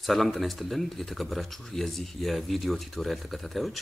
ሰላም ጤና ይስጥልን የተከበራችሁ የዚህ የ video tutorial ተከታታዮች፣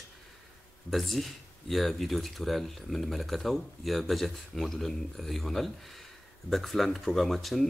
በዚህ የ video tutorial የምንመለከተው የበጀት module ን ይሆናል። በክፍል አንድ ፕሮግራማችን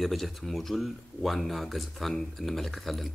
የበጀት module ዋና ገጽታን እንመለከታለን።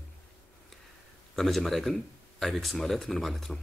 በመጀመሪያ ግን IBEX ማለት ምን ማለት ነው?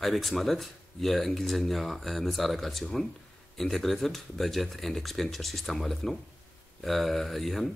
IBEX ማለት የእንግሊዝኛ ምህጻረ ቃል ሲሆን Integrated Budget and Expenditure System ማለት ነው። ይህም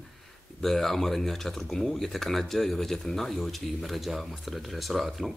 በአማርኛ አቻ ትርጉሙ የተቀናጀ የበጀትና የወጪ መረጃ ማስተዳደሪያ ስርዓት ነው።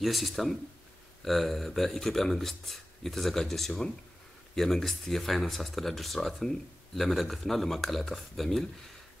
ይህ system በኢትዮጵያ መንግስት የተዘጋጀ ሲሆን የመንግስት የፋይናንስ አስተዳደር ስርዓትን ለመደገፍና ለማቀላጠፍ በሚል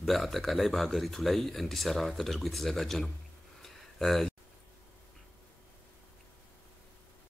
በአጠቃላይ በሀገሪቱ ላይ እንዲሰራ ተደርጎ የተዘጋጀ ነው።